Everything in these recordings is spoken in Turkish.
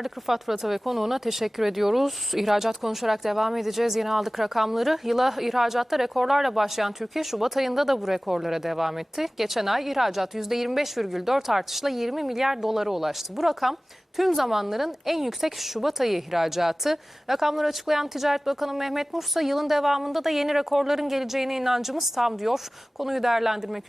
aktardık Rıfat Fırat'a ve konuğuna teşekkür ediyoruz. İhracat konuşarak devam edeceğiz. Yeni aldık rakamları. Yıla ihracatta rekorlarla başlayan Türkiye Şubat ayında da bu rekorlara devam etti. Geçen ay ihracat %25,4 artışla 20 milyar dolara ulaştı. Bu rakam tüm zamanların en yüksek Şubat ayı ihracatı. Rakamları açıklayan Ticaret Bakanı Mehmet Mur ise yılın devamında da yeni rekorların geleceğine inancımız tam diyor. Konuyu değerlendirmek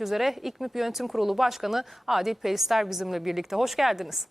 üzere İKMİP Yönetim Kurulu Başkanı Adil Pelister bizimle birlikte. Hoş geldiniz.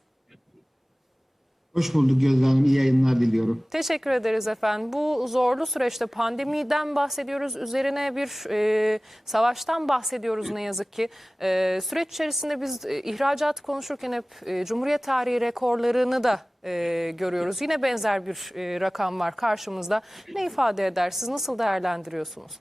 Hoş bulduk Gözde. İyi yayınlar diliyorum. Teşekkür ederiz efendim. Bu zorlu süreçte pandemiden bahsediyoruz. Üzerine bir e, savaştan bahsediyoruz ne yazık ki. E, süreç içerisinde biz e, ihracat konuşurken hep e, Cumhuriyet tarihi rekorlarını da e, görüyoruz. Yine benzer bir e, rakam var karşımızda. Ne ifade eder? Siz nasıl değerlendiriyorsunuz?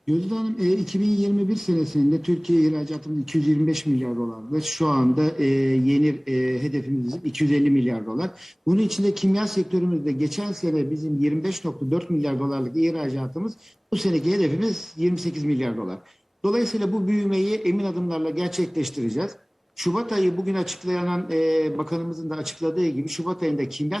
Gözde Hanım e, 2021 senesinde Türkiye ihracatımız 225 milyar dolardı. Şu anda e, yeni e, hedefimiz 250 milyar dolar. Bunun içinde kimya sektörümüzde geçen sene bizim 25.4 milyar dolarlık ihracatımız bu seneki hedefimiz 28 milyar dolar. Dolayısıyla bu büyümeyi emin adımlarla gerçekleştireceğiz. Şubat ayı bugün açıklayan e, bakanımızın da açıkladığı gibi Şubat ayında kimya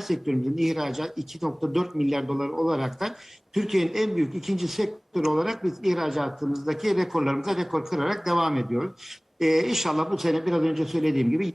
sektörümüzün ihracatı 2.4 milyar dolar olarak da Türkiye'nin en büyük ikinci sektör olarak biz ihracatımızdaki rekorlarımıza rekor kırarak devam ediyoruz. E, inşallah bu sene biraz önce söylediğim gibi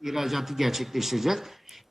ihracatı gerçekleştireceğiz.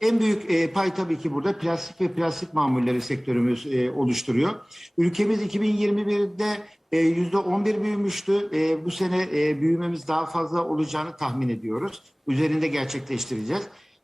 En büyük e, pay tabii ki burada plastik ve plastik mamulleri sektörümüz e, oluşturuyor. Ülkemiz 2021'de e, %11 büyümüştü. E, bu sene e, büyümemiz daha fazla olacağını tahmin ediyoruz. Üzerinde gerçekleştireceğiz.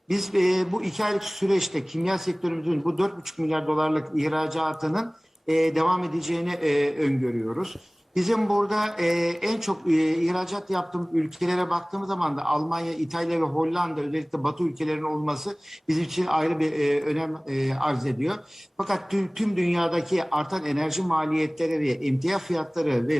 Biz e, bu iki aylık süreçte kimya sektörümüzün bu 4,5 milyar dolarlık ihracatının e, devam edeceğini e, öngörüyoruz. Bizim burada e, en çok e, ihracat yaptığımız ülkelere baktığımız zaman da Almanya, İtalya ve Hollanda özellikle Batı ülkelerinin olması bizim için ayrı bir e, önem e, arz ediyor. Fakat tüm, tüm dünyadaki artan enerji maliyetleri ve emtia fiyatları ve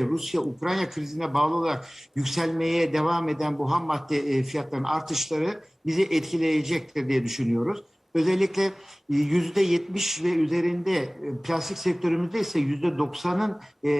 Rusya-Ukrayna krizine bağlı olarak yükselmeye devam eden bu ham madde e, fiyatlarının artışları bizi etkileyecektir diye düşünüyoruz. Özellikle yüzde yetmiş ve üzerinde e, plastik sektörümüzde ise yüzde doksanın e,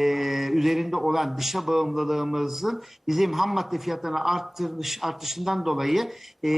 üzerinde olan dışa bağımlılığımızın bizim ham madde fiyatlarına arttırış, artışından dolayı e,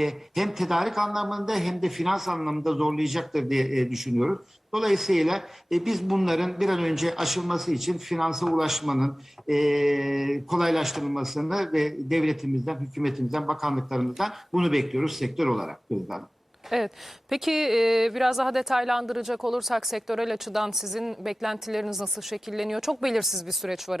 hem tedarik anlamında hem de finans anlamında zorlayacaktır diye e, düşünüyoruz. Dolayısıyla e, biz bunların bir an önce aşılması için finansa ulaşmanın e, kolaylaştırılmasını ve devletimizden, hükümetimizden, bakanlıklarımızdan bunu bekliyoruz sektör olarak. Gözde Hanım. Evet. Peki e, biraz daha detaylandıracak olursak sektörel açıdan sizin beklentileriniz nasıl şekilleniyor? Çok belirsiz bir süreç var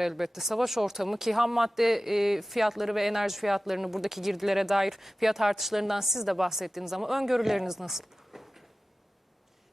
elbette. Savaş ortamı ki ham madde e, fiyatları ve enerji fiyatlarını buradaki girdilere dair fiyat artışlarından siz de bahsettiniz ama öngörüleriniz nasıl?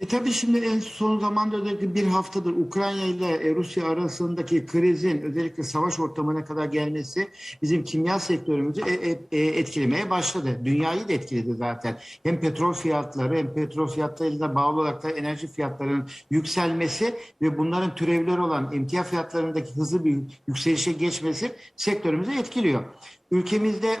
E tabii şimdi en son özellikle bir haftadır Ukrayna ile e, Rusya arasındaki krizin özellikle savaş ortamına kadar gelmesi bizim kimya sektörümüzü e, e, etkilemeye başladı. Dünyayı da etkiledi zaten. Hem petrol fiyatları hem petrol fiyatlarıyla bağlı olarak da enerji fiyatlarının yükselmesi ve bunların türevleri olan emtia fiyatlarındaki hızlı bir yükselişe geçmesi sektörümüzü etkiliyor. Ülkemizde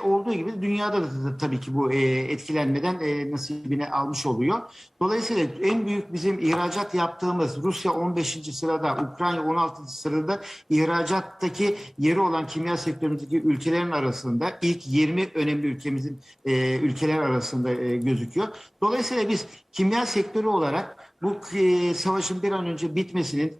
olduğu gibi dünyada da tabii ki bu etkilenmeden nasibini almış oluyor. Dolayısıyla en büyük bizim ihracat yaptığımız Rusya 15. sırada, Ukrayna 16. sırada ihracattaki yeri olan kimya sektörümüzdeki ülkelerin arasında ilk 20 önemli ülkemizin e, ülkeler arasında e, gözüküyor. Dolayısıyla biz kimya sektörü olarak bu e, savaşın bir an önce bitmesinin,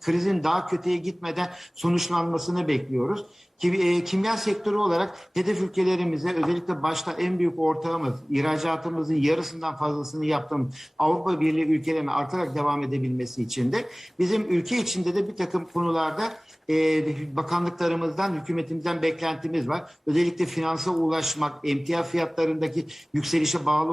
krizin daha kötüye gitmeden sonuçlanmasını bekliyoruz. Ki- Kimya sektörü olarak hedef ülkelerimize özellikle başta en büyük ortağımız, ihracatımızın yarısından fazlasını yaptığımız Avrupa Birliği ülkelerine artarak devam edebilmesi için de bizim ülke içinde de bir takım konularda e, bakanlıklarımızdan, hükümetimizden beklentimiz var. Özellikle finansa ulaşmak, emtia fiyatlarındaki yükselişe bağlı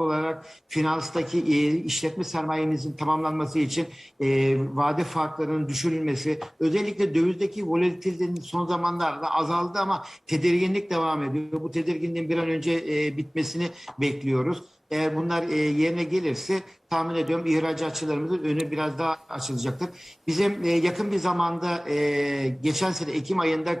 olarak finanstaki e, işletme sermayemizin tamamlanması için e, vade farklarının düşürülmesi, özellikle dövizdeki volatilitenin son zamanlarda azaldı ama tedirginlik devam ediyor. Bu tedirginliğin bir an önce e, bitmesini bekliyoruz. Eğer bunlar e, yerine gelirse tahmin ediyorum ihracatçılarımızın önü biraz daha açılacaktır. Bizim e, yakın bir zamanda e, geçen sene Ekim ayında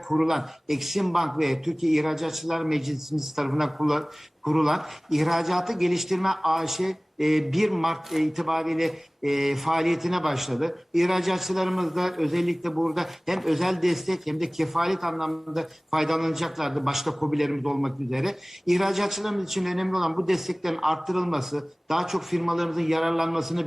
kurulan Eksim Bank ve Türkiye İhracatçılar Meclisimiz tarafından kurulan, kurulan İhracatı Geliştirme AŞ e, 1 Mart e, itibariyle e, faaliyetine başladı. İhracatçılarımız da özellikle burada hem özel destek hem de kefalet anlamında faydalanacaklardı başta KOBİ'lerimiz olmak üzere. İhracatçılarımız için önemli olan bu desteklerin arttırılması, daha çok firmalarımızın yararlanmasını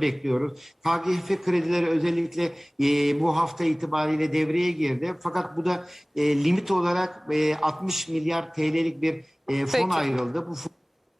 bekliyoruz. KGF kredileri özellikle e, bu hafta itibariyle devreye girdi. Fakat bu da e, limit olarak e, 60 milyar TL'lik bir e, fon Peki. ayrıldı. Bu fon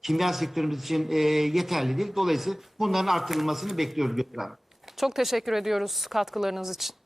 kimya sektörümüz için e, yeterli değil. Dolayısıyla bunların artırılmasını bekliyoruz Gökhan Hanım. Çok teşekkür ediyoruz katkılarınız için.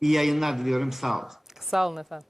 İyi yayınlar diliyorum. Sağ olun. Sağ olun efendim.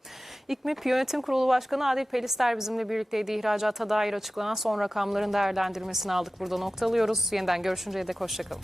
İKMİP Yönetim Kurulu Başkanı Adil Pelister bizimle birlikteydi. İhracata dair açıklanan son rakamların değerlendirmesini aldık. Burada noktalıyoruz. Yeniden görüşünceye dek hoşçakalın.